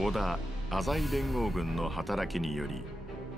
織田浅井連合軍の働きにより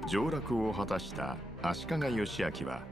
上洛を果たした足利義昭は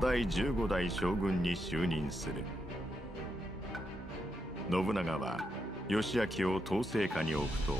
第15代将軍に就任する。信長は義昭を統制下に置くと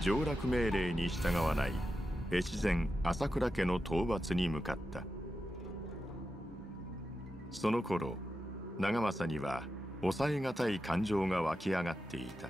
上洛命令に従わない越前朝倉家の討伐に向かった。その頃長政には抑えがたい感情が湧き上がっていた。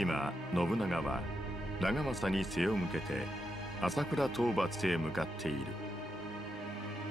今信長は長政に背を向けて朝倉討伐へ向かっている。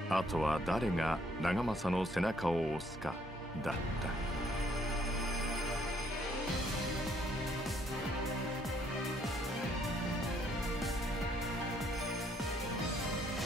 あとは誰が長政の背中を押すかだった。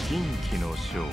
近畿の将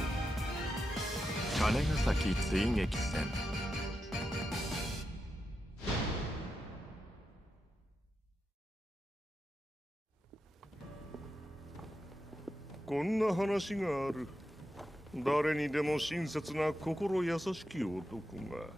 金ヶ崎追撃戦。こんな話がある。誰にでも親切な心優しき男が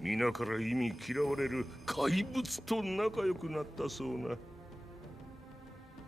皆から意味嫌われる怪物と仲良くなったそうな。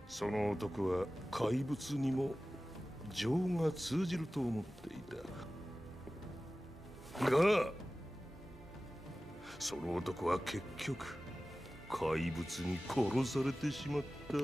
その男は怪物にも情が通じると思っていた。がその男は結局怪物に殺されてしまった。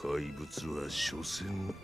怪物は所詮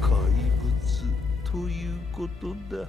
怪物ということだ。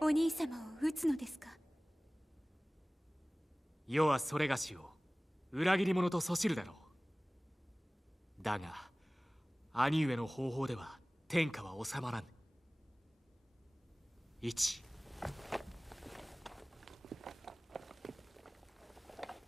お兄様を撃つのですか？世はそれがしを裏切り者とそしるだろう。だが兄上の方法では天下は収まらぬ一。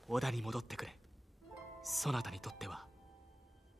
織田に戻ってくれ。そなたにとっては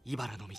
茨の道。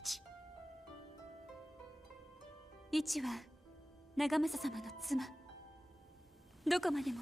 一は長政様の妻。どこまでも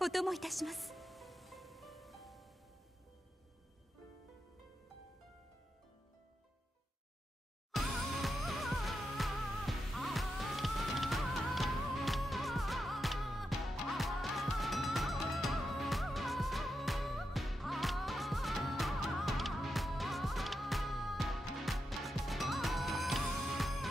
お供いたします。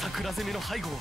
朝倉攻めの背後を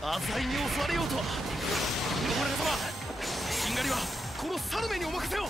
浅井に襲われようとは。信長様。しんがりはこの猿めにお任せを。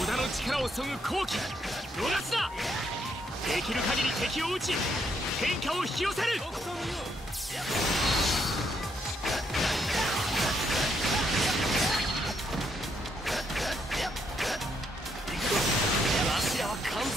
織田の力をそぐ好機。逃すな。できる限り敵を撃ち天下を引き寄せる。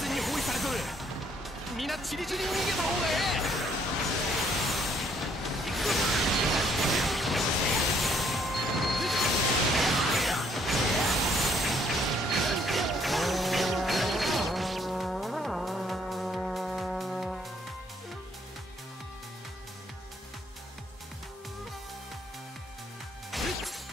全に包囲されとる。皆チリチリに逃げた方がええ。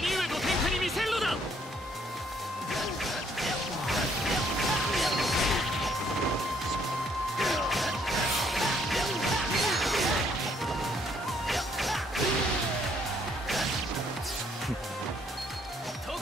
兄上天下に見せるのだ？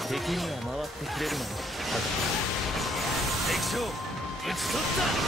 敵には回ってくれるな敵将討ち取った。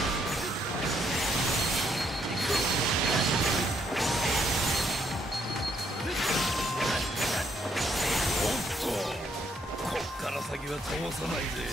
通さないぜ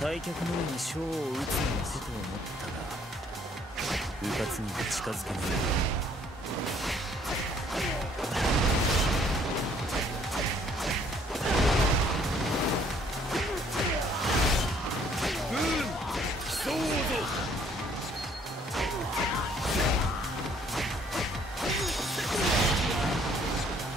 退却の上に賞を打つのにせと思ったが迂闊には近づけない。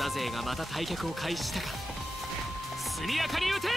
田勢がまた退却を開始したか。速やかに撃て！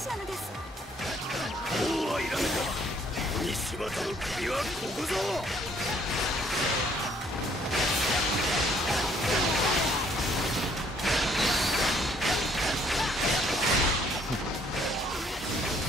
が大事なのです。そうはいらぬか鬼柴田の首はここぞ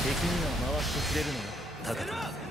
敵には回ってくれるのよ高田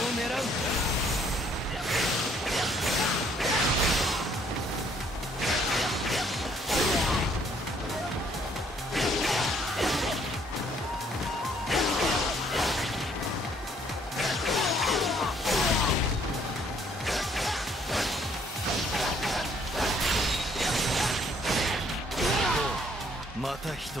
また一つ。仕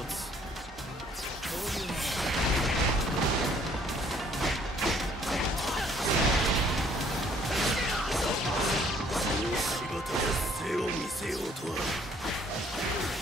事で背を見せようとは。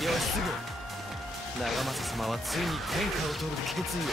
義継長政様はついに天下を取る決意を。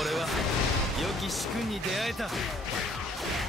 俺は良き主君に出会えた。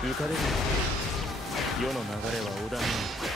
浮かれるな。世の流れは織田のよう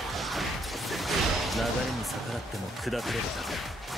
流れに逆らっても砕かれるだけ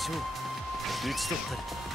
将討ち取ったり。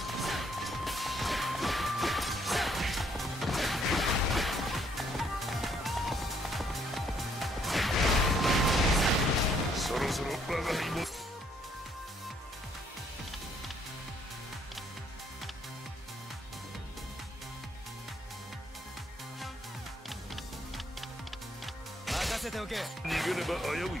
ておけ。逃げれば危うい。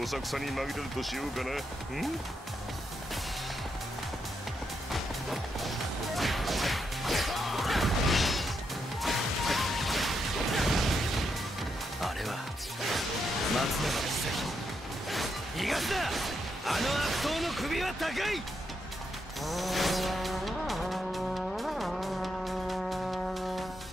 どさくさに紛れるとしようかな。ん？あれは松永久逃がすな。あの悪党の首は高い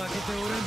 負けておらん。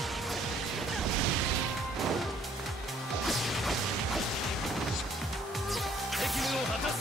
責務を果たす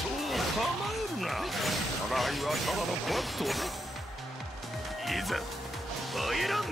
そう構えるな。我が輩はただのバットだ。いざバイラン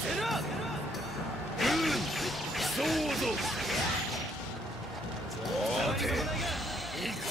セラそうぞ。さて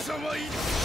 戦は一気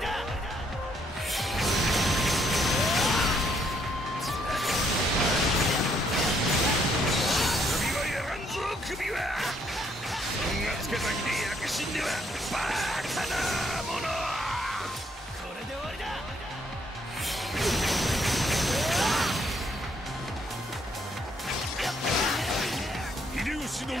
秀吉殿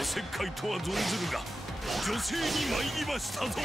おせっかいとは存ずるが女性に参りましたぞ。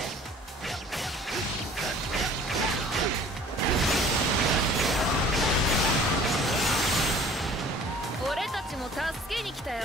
俺たちも助けに来たよ。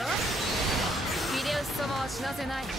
秀吉様は死なせない。絶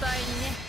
対にね。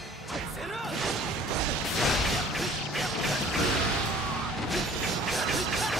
皆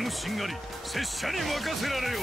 のしんがり拙者に任せられよ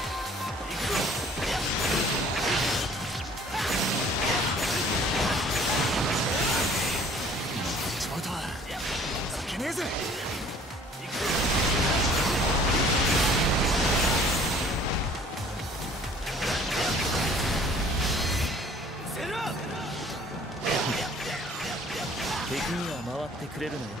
れるのよ。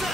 全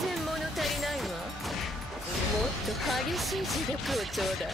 然物足りないわ。もっと激しい磁力をちょうだい。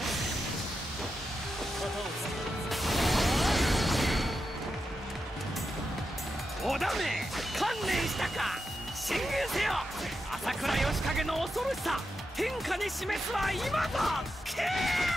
示すは今だ！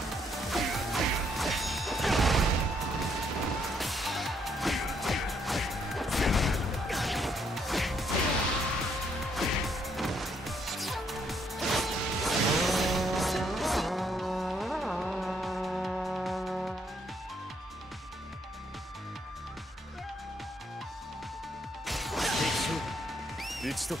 ち取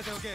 っておけ。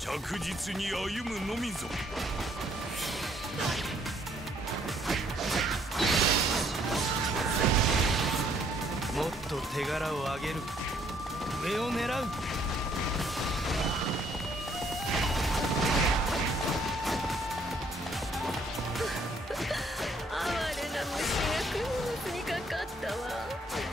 着実に歩むのみぞ。もっと手柄を上げる。上を狙う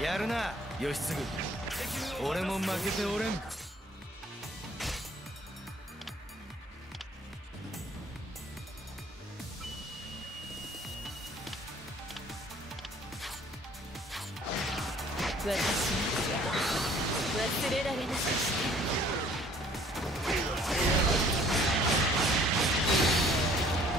やるな義継俺も負けておれん。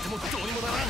ってもどうにもならん。打っ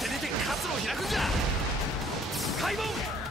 て出て活路を開くんじゃ。開門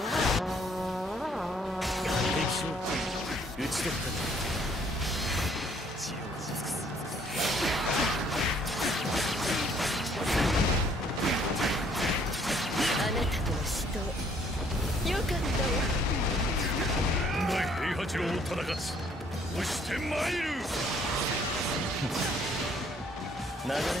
流れに乗った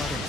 までの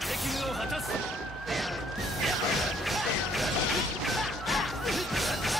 責務を果たす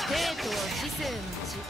帝都は知性の地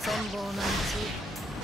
存亡の道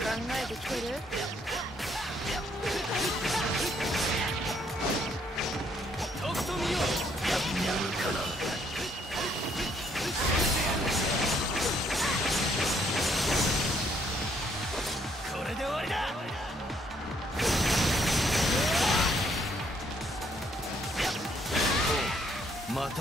考えてきてる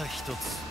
た一つ。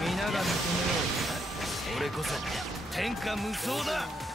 皆が認めよう。俺こそ天下無双だ。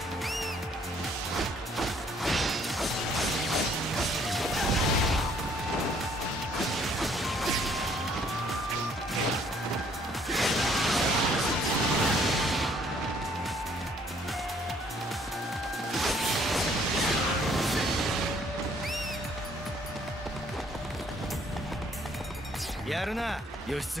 やるな。義継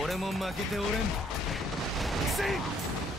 俺も負けておれん。戦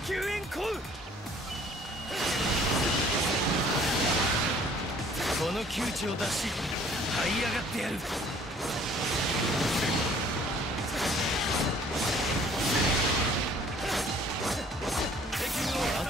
救援降雨この窮地を出し這い上がってやる。な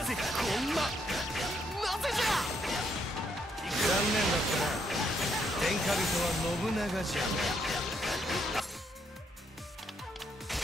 ぜこんななぜじゃ。残念だったな。天下人は信長じゃ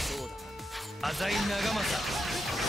そうだ。な浅井長政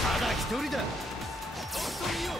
ただ一人だ。本当によ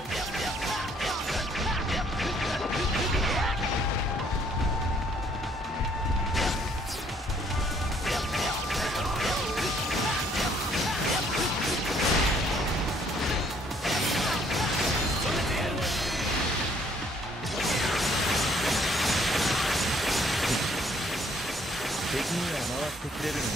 ってくれるのに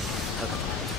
高田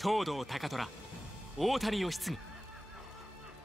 東堂高虎大谷義継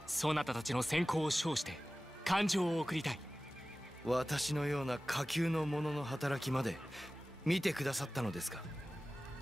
そなたたちの先行を称して感情を送りたい。私のような下級の者の働きまで見てくださったのですか？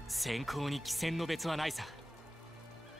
先行に貴賤の別はないさ。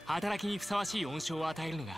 働きにふさわしい恩賞を与えるのが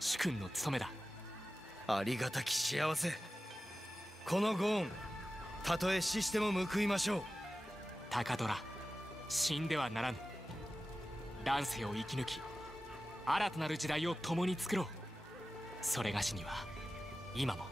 主君の務めだ。ありがたき幸せ。このご恩たとえ死しても報いましょう。高虎死んではならぬ乱世を生き抜き新たなる時代を共に作ろう。それがしには今も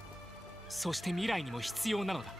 そして未来にも必要なのだ。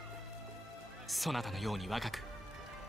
そなたのように若く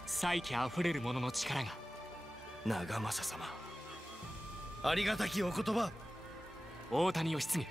才気あふれる者の力が。長政様。ありがたきお言葉。大谷義継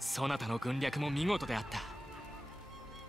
そなたの軍略も見事であった。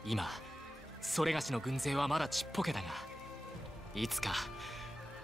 今それがしの軍勢はまだちっぽけだがいつか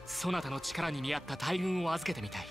そなたの力に見合った大軍を預けてみたい。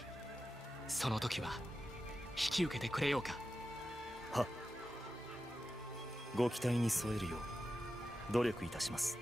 その時は引き受けてくれようか。はご期待に添えるよう努力いたします。